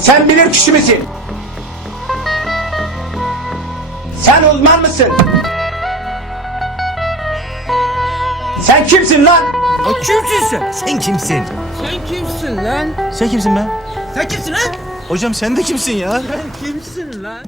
Sen bilir kişi misin? Sen uzman mısın? Sen kimsin lan? Ya kimsin sen? Sen kimsin? Sen kimsin lan? Sen kimsin be? Sen kimsin lan? Hocam sen de kimsin ya? Sen kimsin lan?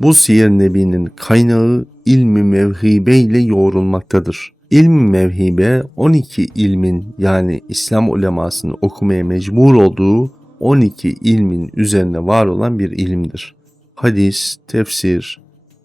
Bu siyer nebinin kaynağı ilmi mevhibe ile yoğrulmaktadır. İlmi mevhibe 12 ilmin yani İslam ulemasının okumaya mecbur olduğu 12 ilmin üzerine var olan bir ilimdir. Hadis, tefsir,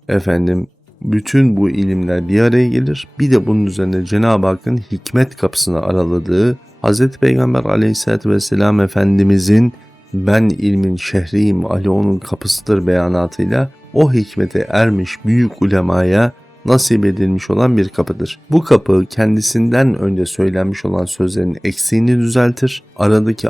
efendim bütün bu ilimler bir araya gelir. Bir de bunun üzerine Cenab-ı Hakk'ın hikmet kapısını araladığı Hz. Peygamber aleyhissalatü vesselam Efendimizin ben ilmin şehriyim Ali onun kapısıdır beyanatıyla o hikmete ermiş büyük ulemaya nasip edilmiş olan bir kapıdır. Bu kapı kendisinden önce söylenmiş olan sözlerin eksiğini düzeltir, aradaki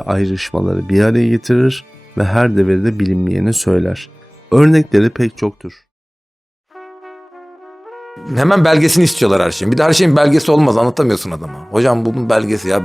ayrışmaları bir araya getirir ve her devirde bilinmeyeni söyler. Örnekleri pek çoktur. Hemen belgesini istiyorlar her şeyin. Bir de her şeyin belgesi olmaz anlatamıyorsun adama. Hocam bunun belgesi ya.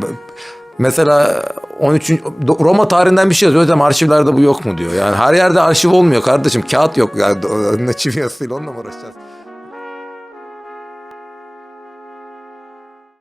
Mesela 13. Roma tarihinden bir şey yazıyor. Hocam arşivlerde bu yok mu diyor. Yani her yerde arşiv olmuyor kardeşim. Kağıt yok. Yani ne çiviyorsun onunla mı uğraşacağız?